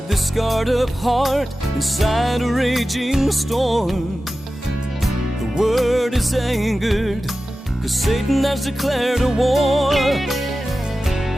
hide this scarred up heart inside a raging storm. The word is angered, cause Satan has declared a war.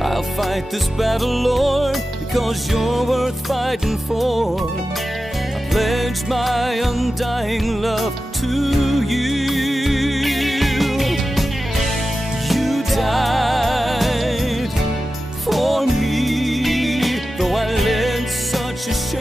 I'll fight this battle, Lord, because you're worth fighting for. I pledge my undying love to. You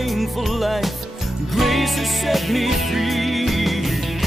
shameful life. Grace has set me free,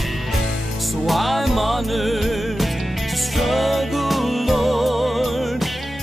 so I'm honored to struggle, Lord.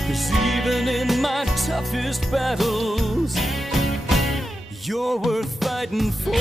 Cause even in my toughest battles, you're worth fighting for.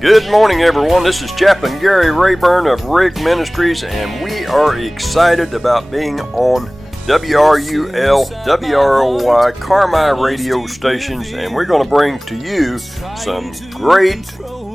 Good morning, everyone. This is Chaplain Gary Rayburn of Rig Ministries, and we are excited about being on WRUL, WROY, Carmi radio stations, and we're going to bring to you some great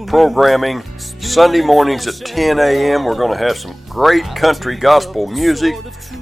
programming Sunday mornings at 10 a.m. We're going to have some great country gospel music,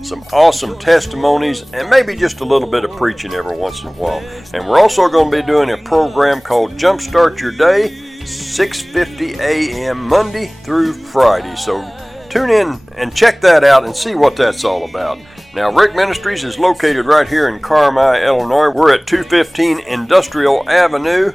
some awesome testimonies, and maybe just a little bit of preaching every once in a while. And we're also going to be doing a program called Jumpstart Your Day. 6:50 a.m. Monday through Friday. So tune in and check that out and see what that's all about. Now, Rig Ministries is located right here in Carmi, Illinois. We're at 215 Industrial Avenue,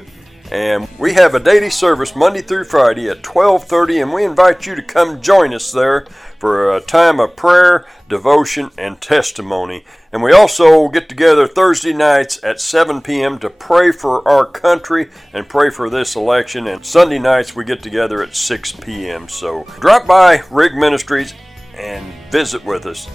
and we have a daily service Monday through Friday at 12:30, and we invite you to come join us there for a time of prayer, devotion, and testimony. And we also get together Thursday nights at 7 p.m. to pray for our country and pray for this election. And Sunday nights we get together at 6 p.m. So drop by Rig Ministries and visit with us.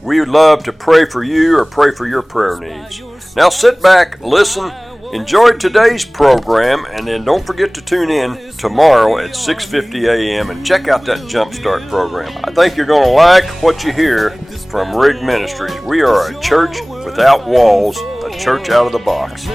We would love to pray for you or pray for your prayer needs. Now sit back, listen, enjoy today's program, and then don't forget to tune in tomorrow at 6:50 a.m. and check out that Jumpstart program. I think you're going to like what you hear from Rig Ministries. We are a church without walls, a church out of the box.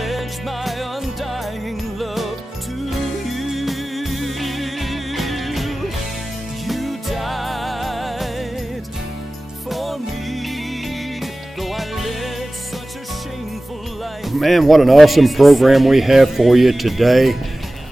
Man, what an awesome program we have for you today.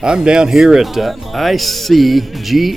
I'm down here at uh, the ICGMA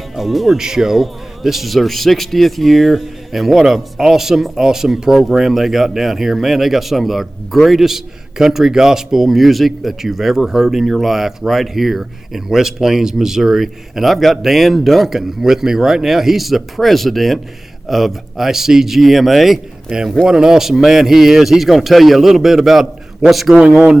Award Show. This is their 60th year, and what an awesome, awesome program they got down here. Man, they got some of the greatest country gospel music that you've ever heard in your life right here in West Plains, Missouri. And I've got Dan Duncan with me right now. He's the president of ICGMA, and what an awesome man he is. He's going to tell you a little bit about what's going on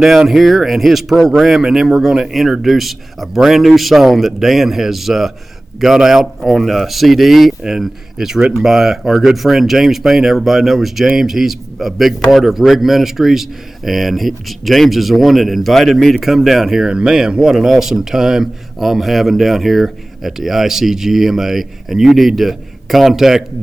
down here and his program, and then we're going to introduce a brand new song that Dan has uh, got out on uh, CD, and it's written by our good friend James Payne. Everybody knows James. He's a big part of Rig Ministries, and he, James is the one that invited me to come down here. And man, what an awesome time I'm having down here at the ICGMA. And you need to contact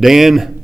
Dan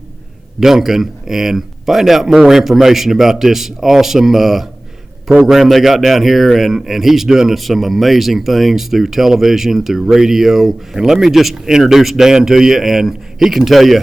Duncan and find out more information about this awesome uh, program they got down here. And, and he's doing some amazing things through television, through radio. And let me just introduce Dan to you, and he can tell you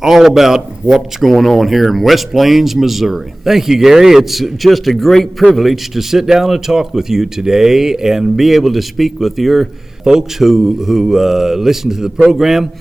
all about what's going on here in West Plains, Missouri. Thank you, Gary. It's just a great privilege to sit down and talk with you today and be able to speak with your folks who, who uh, listen to the program.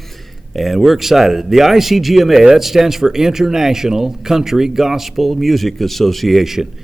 And we're excited. The ICGMA, that stands for International Country Gospel Music Association.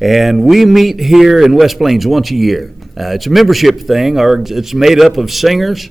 And we meet here in West Plains once a year. Uh, it's a membership thing. Our, it's made up of singers,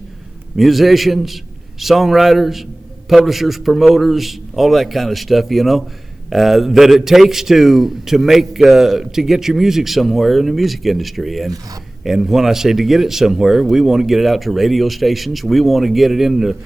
musicians, songwriters, publishers, promoters, all that kind of stuff, you know, uh, that it takes to to make uh, to get your music somewhere in the music industry. And and when I say to get it somewhere, we want to get it out to radio stations. We want to get it into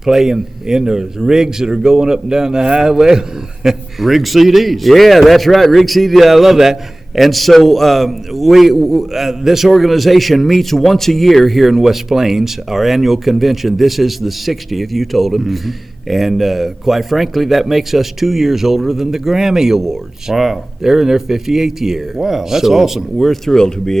playing in the rigs that are going up and down the highway. Rig CDs. Yeah, that's right, Rig CD. I love that. And so um, we, uh, this organization meets once a year here in West Plains. Our annual convention. This is the 60th. You told him, and uh, quite frankly, that makes us two years older than the Grammy Awards. Wow. They're in their 58th year. Wow, that's So awesome. We're thrilled to be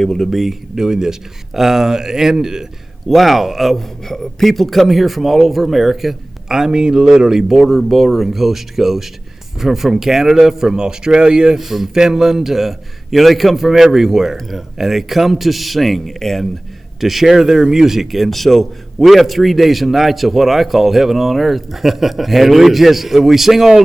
able to be doing this. Uh, and uh, wow, uh, people come here from all over America. I mean, literally border to border and coast to coast. from, from Canada, from Australia, from Finland. Uh, you know, they come from everywhere, Yeah. and they come to sing and to share their music. And so we have three days and nights of what I call heaven on earth, and we is. just we sing all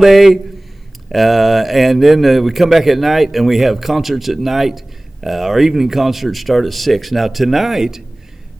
day, uh, and then uh, we come back at night and we have concerts at night. Uh, our evening concerts start at six. Now tonight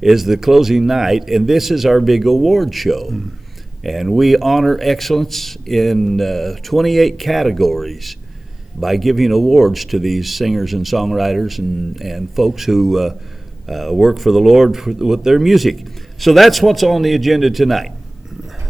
is the closing night, and this is our big award show. And we honor excellence in uh, 28 categories by giving awards to these singers and songwriters and, and folks who uh, uh, work for the Lord for, with their music. So that's what's on the agenda tonight.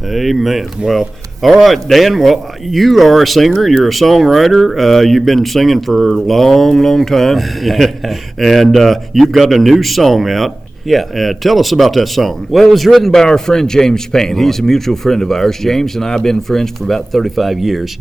Amen. Well, all right, Dan. Well, you are a singer. You're a songwriter. Uh, you've been singing for a long, long time, and uh, you've got a new song out. Yeah. Uh, tell us about that song. Well, it was written by our friend James Payne. He's a mutual friend of ours. James and I have been friends for about 35 years.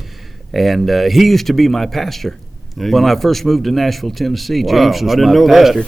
And uh, he used to be my pastor There when I first moved to Nashville, Tennessee. Wow, James was I didn't my know that.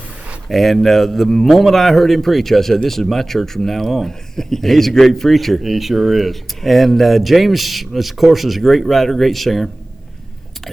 And uh, the moment I heard him preach, I said, This is my church from now on. He's a great preacher. He sure is. And uh, James, of course, is a great writer, great singer.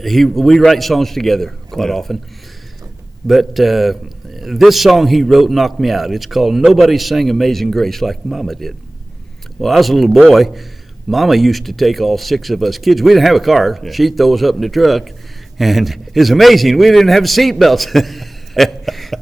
He, we write songs together quite Yeah. often. But uh, this song he wrote knocked me out. It's called Nobody Sang Amazing Grace Like Mama Did. Well, I was a little boy. Mama used to take all six of us kids. We didn't have a car. Yeah. She'd throw us up in the truck. And it's amazing. We didn't have seatbelts.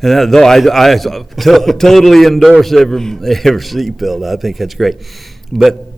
And Though I, I to- totally endorse every, every seatbelt. I think that's great. But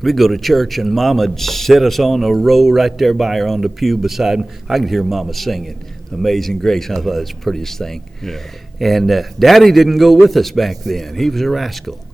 we'd go to church and Mama'd sit us on a row right there by her on the pew beside me. I could hear Mama singing Amazing Grace. I thought it was the prettiest thing. Yeah. And uh, Daddy didn't go with us back then. He was a rascal.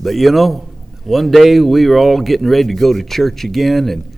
But you know, one day we were all getting ready to go to church again, and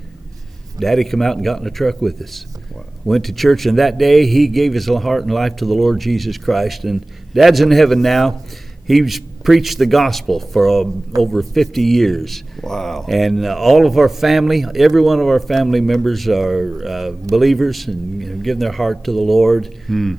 Daddy come out and got in the truck with us. Wow. Went to church, and that day he gave his heart and life to the Lord Jesus Christ. And Dad's in heaven now. He's preached the gospel for uh, over 50 years. Wow. And uh, all of our family, every one of our family members are uh, believers and you know, giving their heart to the Lord,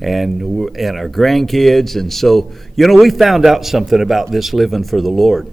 and and our grandkids. And so, you know, we found out something about this living for the Lord.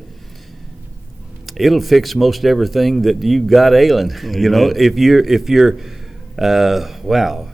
It'll fix most everything that you got ailing. You know, if you're if you're uh, wow,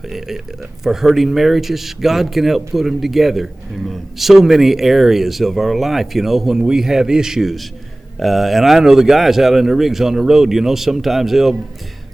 for hurting marriages, God can help put them together Amen. so many areas of our life, you know, when we have issues. Uh, and I know the guys out in the rigs on the road, you know, sometimes they'll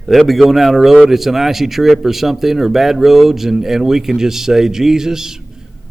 they'll be going down the road, it's an icy trip or something, or bad roads, and, and we can just say, Jesus,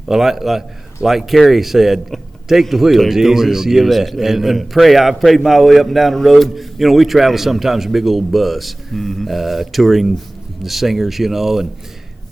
well, like, like, like Carrie said, take the wheel, Take the Jesus, wheel, you Jesus. bet. And, and pray. I've prayed my way up and down the road. You know, we travel sometimes a big old bus, Mm-hmm. uh, touring the singers, you know, and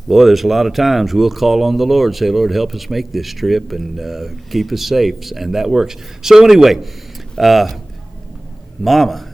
boy, there's a lot of times we'll call on the Lord, say, Lord, help us make this trip and uh, keep us safe, and that works. So anyway, uh, Mama.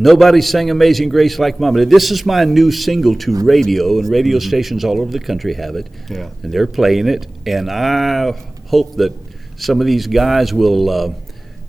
Nobody sang Amazing Grace like Mama. This is my new single to radio, and radio stations all over the country have it. Yeah. And they're playing it, and I hope that some of these guys will uh,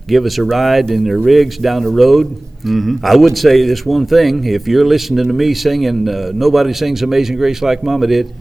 give us a ride in their rigs down the road. Mm-hmm. I would say this one thing: if you're listening to me singing uh, "Nobody Sings Amazing Grace Like Mama Did,"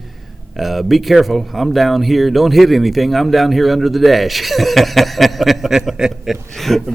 uh, be careful. I'm down here. Don't hit anything. I'm down here under the dash.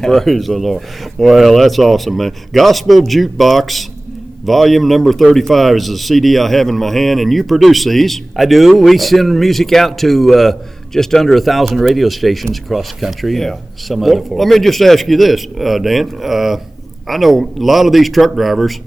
Praise the Lord. Well, that's awesome, man. Gospel Jukebox, volume number 35 is the CD I have in my hand, and you produce these. I do. We send music out to uh, just under a thousand radio stations across the country. Yeah. And some Well, other. let me just ask you this, uh, Dan. Uh, I know a lot of these truck drivers,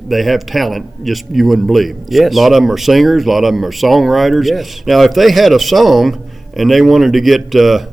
they have talent, just you wouldn't believe. Yes. A lot of them are singers, a lot of them are songwriters. Yes. Now, if they had a song and they wanted to get uh,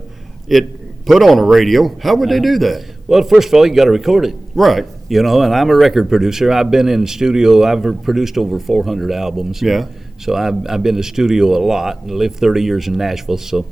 it put on a radio, how would they Uh-huh. do that? Well, first of all, you got to record it. Right. You know, and I'm a record producer. I've been in studio. I've produced over 400 albums. Yeah. So I've, I've been to the studio a lot. and lived 30 years in Nashville. So,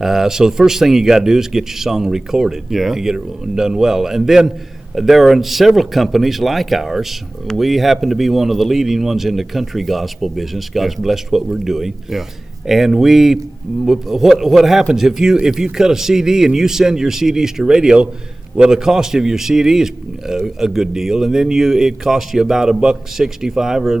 uh, so the first thing you got to do is get your song recorded. Yeah. And get it done well, and then there are several companies like ours. We happen to be one of the leading ones in the country gospel business. God's Yeah. blessed what we're doing. Yeah. And we, what what happens if you if you cut a CD and you send your CDs to radio? Well, the cost of your CD is a, a good deal, and then you it costs you about a buck sixty-five or a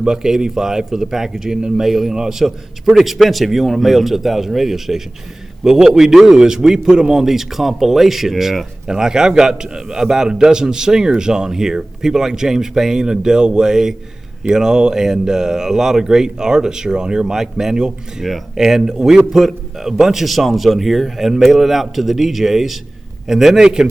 buck eighty-five for the packaging and mailing and all. So it's pretty expensive. You want to mail to a thousand radio stations. But what we do is we put them on these compilations, Yeah. and like I've got uh, about a dozen singers on here. People like James Payne and Del Way, you know, and uh, a lot of great artists are on here. Mike Manuel. Yeah. And we'll put a bunch of songs on here and mail it out to the DJs, and then they can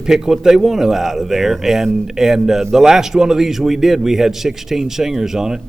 pick what they want out of there. Mm-hmm. And and uh, the last one of these we did, we had 16 singers on it.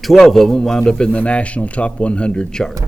12 of them wound up in the national top 100 chart.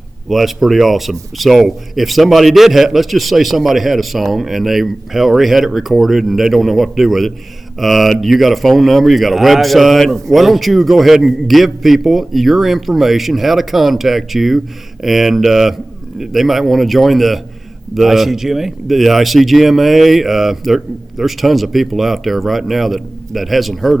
Well, that's pretty awesome. So if somebody did have, let's just say somebody had a song and they already had it recorded and they don't know what to do with it. Uh, you got a phone number, you got a I got a website. Why don't you go ahead and give people your information, how to contact you, and uh, they might want to join the the ICGMA? the ICGMA. Uh, there, there's tons of people out there right now that, that hasn't heard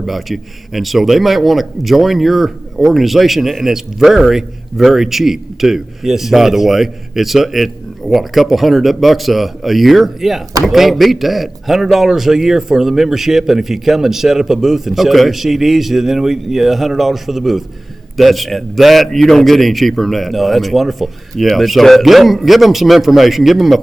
about you, and so they might want to join your organization. And it's very, very cheap too. Yes, By the is. way, it's a it what a couple hundred bucks a, a year. Yeah. you Well, can't beat that. Hundred dollars a year for the membership, and if you come and set up a booth and sell Okay. your CDs, then we yeah, hundred dollars for the booth. That's And- that you don't get any cheaper than that. No, I that's mean, wonderful. Yeah, But, so uh, give them give them some information. Give them a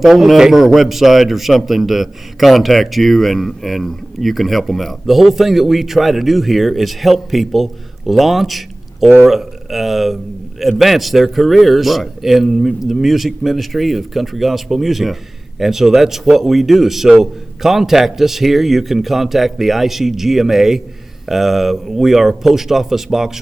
phone Okay. number, a website, or something to contact you, and and you can help them out. the whole thing that we try to do here is help people launch or uh, advance their careers Right. in mu- the music ministry of country gospel music. Yeah. And so that's what we do. So contact us here. You can contact the ICGMA. Uh, we are Post Office Box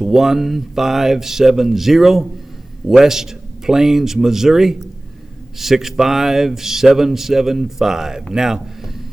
1570, West Plains, Missouri 65775. Now,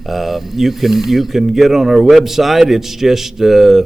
uh, you can you can get on our website. It's just uh,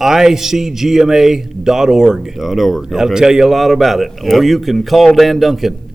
icgma.org. Dot org. That'll okay. tell you a lot about it. Or you can call Dan Duncan.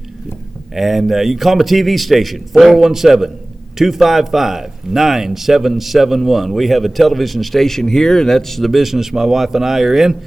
And uh, you can call my TV station, 417 255 9771. We have a television station here, and that's the business my wife and I are in.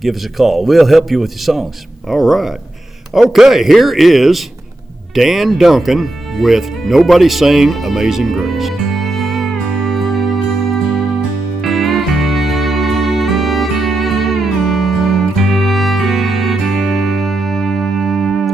Give us a call. We'll help you with your songs. All right. Okay, here is Dan Duncan with Nobody Sang Amazing Grace.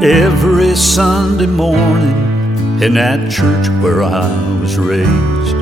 Every Sunday morning in that church where I was raised,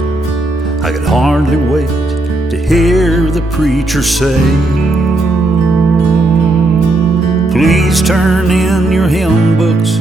I could hardly wait to hear the preacher say, Please turn in your hymn books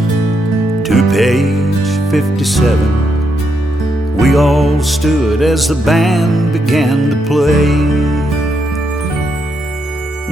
to page 57. We all stood as the band began to play.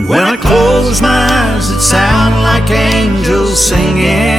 When I close my eyes, it sounded like angels singing.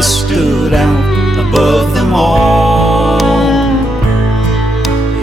Stood out above them all.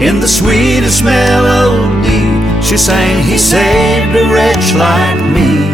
In the sweetest melody, she sang, He saved a wretch like me.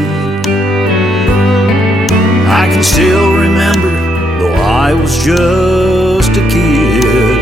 I can still remember, though I was just a kid.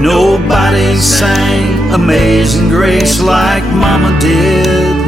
Nobody sang Amazing Grace like Mama did.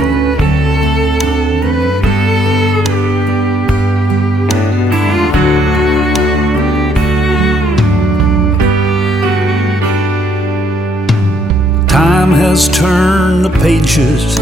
Has turned the pages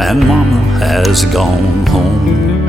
and Mama has gone home.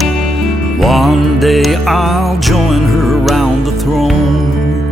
One day I'll join her around the throne.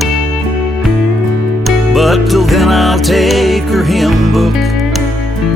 But till then I'll take her hymn book,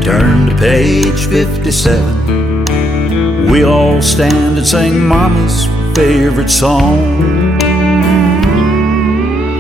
turn to page 57. We all stand and sing Mama's favorite song.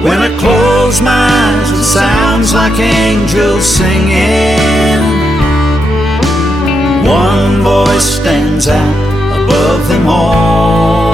When I close my sounds like angels singing. One voice stands out above them all.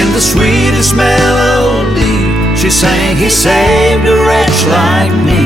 In the sweetest melody, she sang, He saved a wretch like me.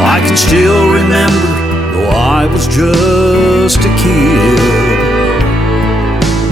I can still remember, though I was just a kid.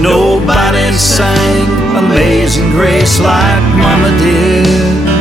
Nobody sang Amazing Grace like Mama did.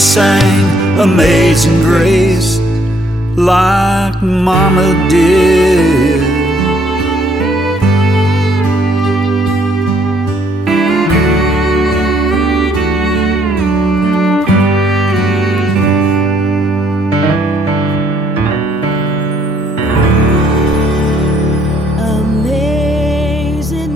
Sang Amazing Grace like Mama did.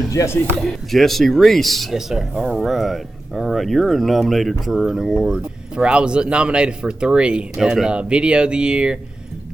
Sound. Sit Jesse. Jesse Reece. Yes, sir. All right. All right. You're nominated for an award. For I was nominated for three, and uh, Video of the Year,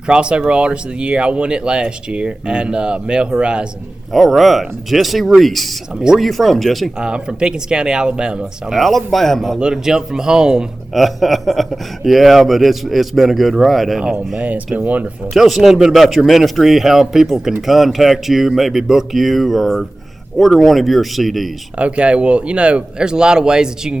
Crossover Artist of the Year. I won it last year, Mm-hmm. and uh, Mel Horizon. All right. Jesse Reece. Where are you from, Jesse? Uh, I'm from Pickens County, Alabama. So I'm a Alabama. little jump from home. yeah, but it's it's been a good ride, hasn't Oh it? man, it's been wonderful. Tell us a little bit about your ministry, how people can contact you, maybe book you, or order one of your CDs. Okay, well, you know, there's a lot of ways that you can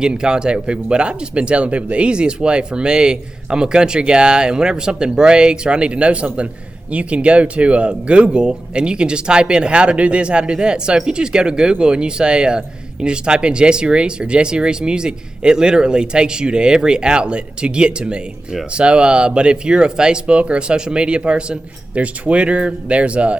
get in contact with people, but I've just been telling people the easiest way for me, I'm a country guy, and whenever something breaks or I need to know something, you can go to uh, Google and you can just type in how to do this, how to do that. So if you just go to Google and you say, uh, you just type in Jesse Reece or Jesse Reece music, it literally takes you to every outlet to get to me. Yeah. So, uh, but if you're a Facebook or a social media person, there's Twitter, there's uh,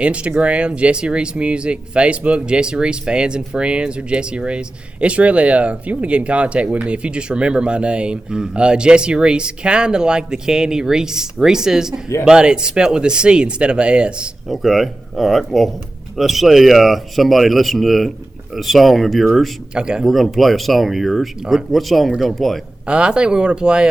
Instagram, Jesse Reece Music, Facebook, Jesse Reece Fans and Friends, or Jesse Reece. It's really, uh, if you want to get in contact with me, if you just remember my name, uh, Jesse Reece, kind of like the candy Reese Reese's, Yeah. but it's spelt with a C instead of a S. Okay. All right. Well, let's say uh, somebody listened to a song of yours. Okay. We're going to play a song of yours. What, what song are we going to play? Uh, I think we want to play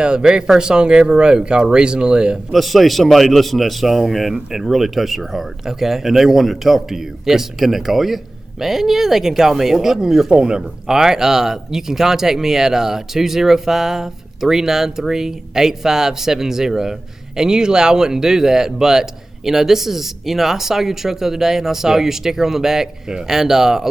uh, the very first song I ever wrote called Reason to Live. Let's say somebody listened to that song and, and really touched their heart. Okay. And they wanted to talk to you. Yes, Can, can they call you? Man, yeah, they can call me. Well, give them your phone number. All right. Uh, you can contact me at uh, 205 393 8570. And usually I wouldn't do that, but. You know, this is, you know, I saw your truck the other day and I saw Yeah. your sticker on the back. Yeah. And uh, a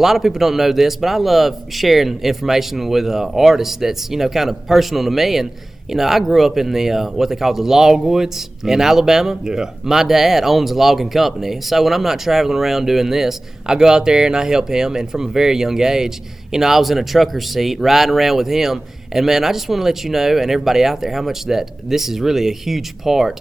lot of people don't know this, but I love sharing information with uh, artists that's, you know, kind of personal to me. And, you know, I grew up in the, uh, what they call the logwoods in Alabama. Mm-hmm. Yeah. My dad owns a logging company, so when I'm not traveling around doing this, I go out there and I help him. And from a very young age, you know, I was in a trucker seat riding around with him. And man, I just want to let you know and everybody out there how much that this is really a huge part.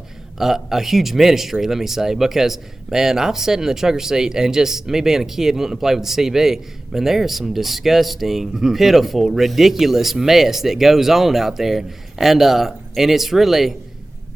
A huge ministry, let me say, because man, I've sat in the trucker seat and just me being a kid wanting to play with the CB, man, there is some disgusting, pitiful, ridiculous mess that goes on out there, and uh, and it's really,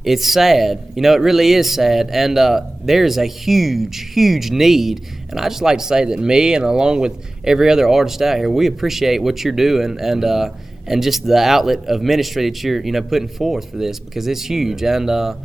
it's sad. You know, it really is sad. And uh, there's a huge, huge need. And I just like to say that me and along with every other artist out here, we appreciate what you're doing and uh, and just the outlet of ministry that you're you know putting forth for this because it's huge. And uh,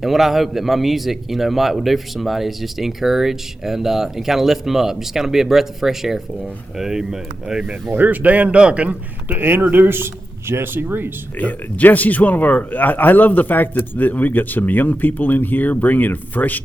and what I hope that my music you know might will do for somebody is just encourage and uh, and kind of lift them up, just kind of be a breath of fresh air for them. Amen. Amen. Well, here's Dan Duncan to introduce Jesse Reece. Jesse's one of our. I, I love the fact that, that we've got some young people in here bringing a fresh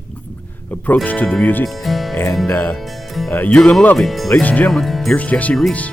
approach to the music, and uh, uh, you're going to love him. Ladies and gentlemen, here's Jesse Reece.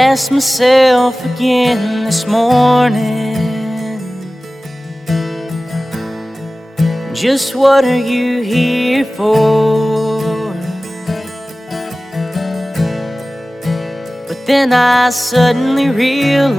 Asked myself again this morning. Just what are you here for? But then I suddenly realized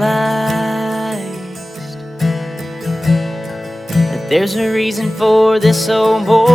That there's a reason for this old boy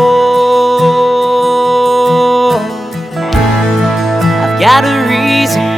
I've got a reason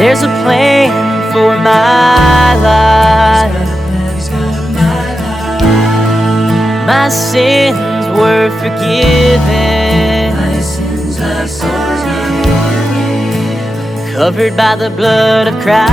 there's a plan for my life. My sins were forgiven. Covered by the blood of Christ.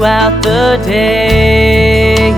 Throughout the days.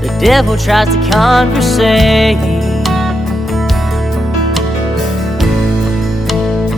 The devil tries to conversate.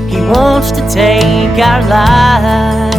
He wants to take our life.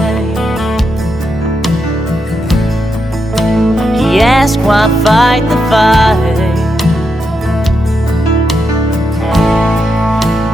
He asks why fight the fight.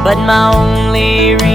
But my only reason.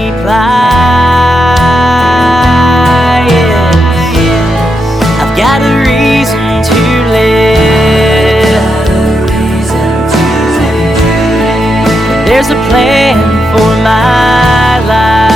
There's a plan for my life.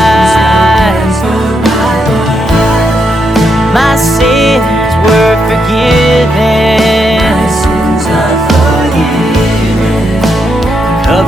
My sins were forgiven.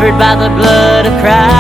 Covered by the blood of Christ.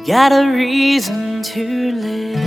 You got a reason to live,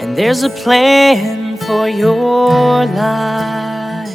and there's a plan for your life.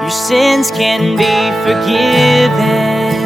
Your sins can be forgiven.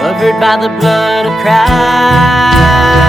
Covered by the blood of Christ.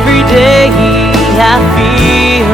Every day I feel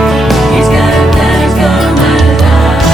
He's got plans for my life.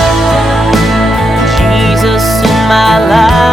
Jesus in my life.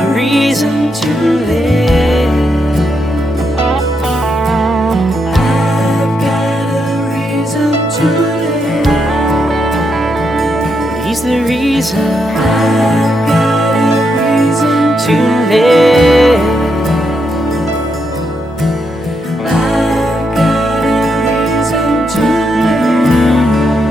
A reason to live. He's the reason I've got a reason to live.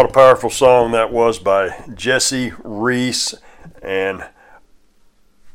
What a powerful song that was by Jesse Reece. And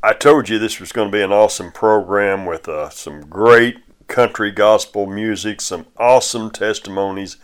I told you this was going to be an awesome program with uh, some great country gospel music, some awesome testimonies,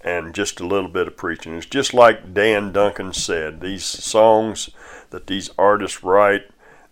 and just a little bit of preaching. It's just like Dan Duncan said these songs that these artists write,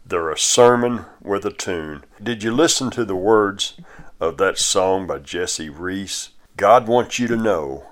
they're a sermon with a tune. Did you listen to the words of that song by Jesse Reece? God wants you to know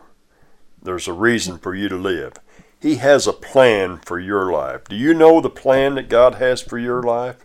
there's a reason for you to live. He has a plan for your life. Do you know the plan that God has for your life?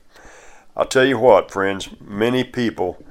I'll tell you what, friends, many people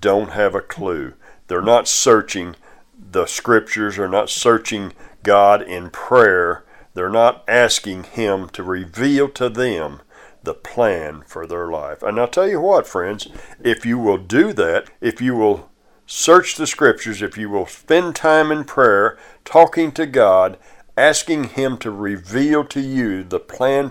don't have a clue. They're not searching the scriptures, they're not searching God in prayer, they're not asking Him to reveal to them the plan for their life. And I'll tell you what, friends, if you will do that, if you will search the scriptures, if you will spend time in prayer, talking to God, asking Him to reveal to you the plan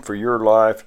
for your life,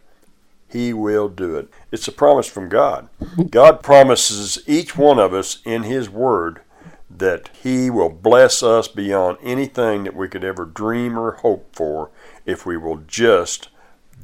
He will do it. It's a promise from God. God promises each one of us in His Word that He will bless us beyond anything that we could ever dream or hope for if we will just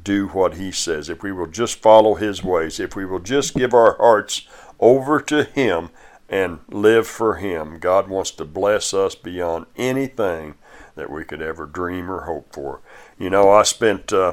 do what He says, if we will just follow His ways, if we will just give our hearts over to Him and live for Him. God wants to bless us beyond anything that we could ever dream or hope for. You know, I spent uh,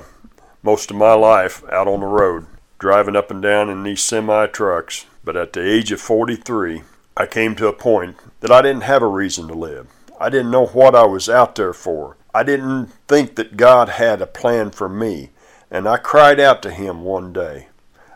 most of my life out on the road, driving up and down in these semi trucks, but at the age of 43, I came to a point that I didn't have a reason to live. I didn't know what I was out there for. I didn't think that God had a plan for me. And I cried out to Him one day,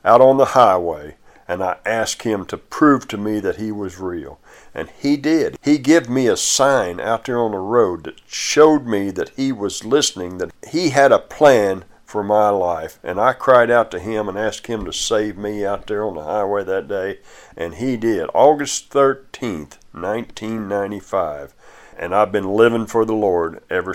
out on the highway, and I asked him to prove to me that he was real. And he did. He gave me a sign out there on the road that showed me that he was listening, that he had a plan for my life. And I cried out to him and asked him to save me out there on the highway that day. And he did. August 13th, 1995. And I've been living for the Lord ever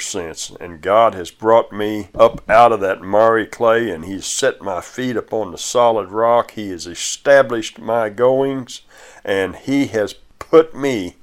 since. And God has brought me up out of that miry clay, and He's set my feet upon the solid rock. He has established my goings, and He has put me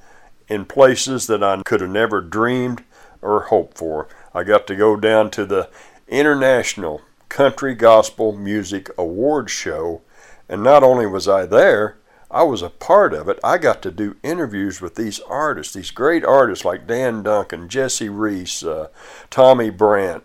in places that I could have never dreamed or hoped for. I got to go down to the International Country Gospel Music Awards show, and not only was I there, I was a part of it. I got to do interviews with these artists, these great artists like Dan Duncan, Jesse Reece, uh, Tommy Brandt,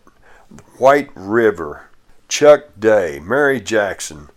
White River, Chuck Day, Mary Jackson.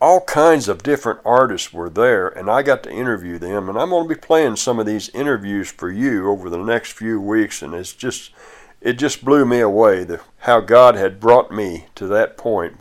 All kinds of different artists were there, and I got to interview them. And I'm going to be playing some of these interviews for you over the next few weeks, and it's just it just blew me away the, how God had brought me to that point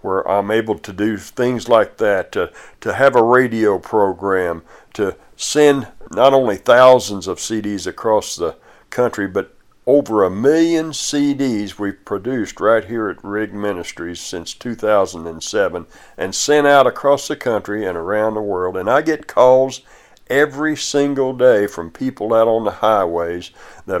where I'm able to do things like that, to, to have a radio program, to send not only thousands of CDs across the country, but over a million CDs we've produced right here at Rig Ministries since 2007 and sent out across the country and around the world. And I get calls every single day from people out on the highways that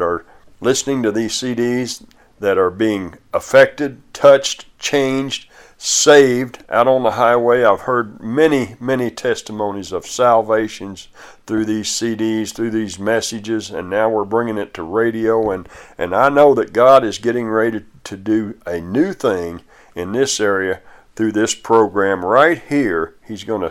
are listening to these CDs that are being affected, touched, changed, saved out on the highway. I've heard many, many testimonies of salvations through these CDs, through these messages, and now we're bringing it to radio. And, and I know that God is getting ready to do a new thing in this area through this program right here. He's going to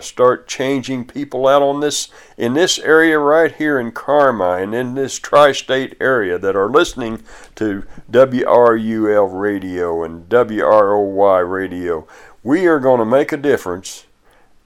start changing people out on this in this area right here in Carmi, in this tri-state area that are listening to WRUL radio and WROY radio. We are going to make a difference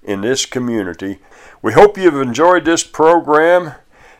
in this community. We hope you've enjoyed this program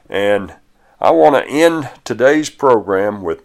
and I want to end today's program with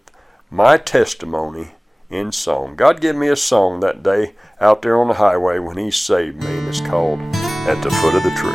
my testimony in song. God gave me a song that day out there on the highway when He saved me, and it's called At the Foot of the Tree.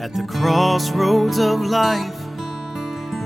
At the crossroads of life,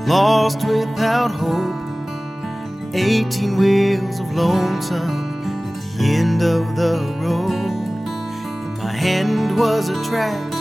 lost without hope, 18 wheels of lonesome at the end of the road. My hand was a tract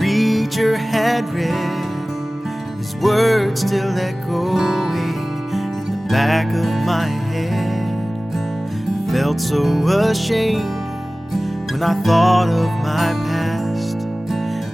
preacher had read, his words still echoing in the back of my head. I felt so ashamed when I thought of my past.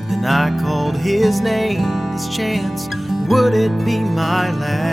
Then I called his name, this chance, would it be my last?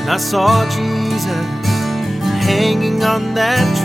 And I saw Jesus hanging on that tree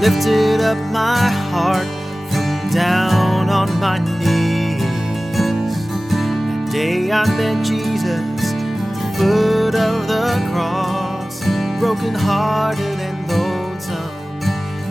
lifted up my heart from down on my knees. That day I met Jesus at the foot of the cross, broken hearted and lonesome.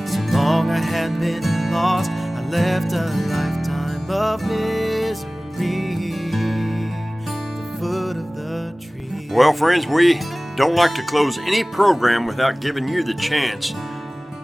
So long I had been lost, I left a lifetime of misery at the foot of the tree. Well, friends, we don't like to close any program without giving you the chance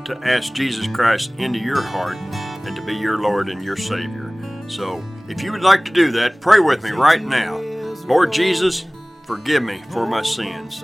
to ask Jesus Christ into your heart and to be your Lord and your Savior. So, if you would like to do that, pray with me right now. Lord Jesus, forgive me for my sins.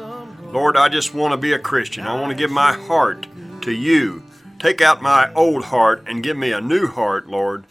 Lord, I just want to be a Christian. I want to give my heart to you. Take out my old heart and give me a new heart, Lord,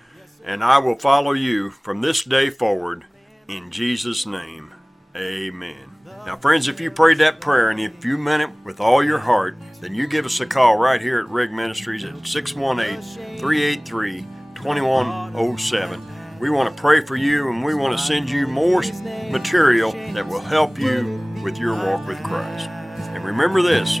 and I will follow you from this day forward. In Jesus' name, amen. Now, friends, if you prayed that prayer and if you meant it with all your heart, then you give us a call right here at Rig Ministries at 618 383 2107. We want to pray for you and we want to send you more material that will help you with your walk with Christ. And remember this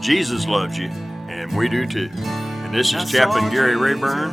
Jesus loves you, and we do too. And this is Chaplain Gary Rayburn,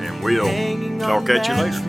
and we'll talk at you later.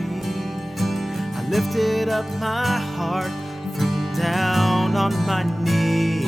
I lifted up my heart down on my knees.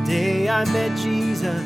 The day I met Jesus,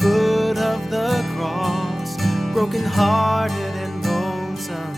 foot of the cross, broken hearted and lonesome.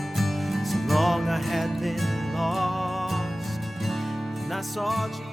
So long I had been lost, and I saw Jesus.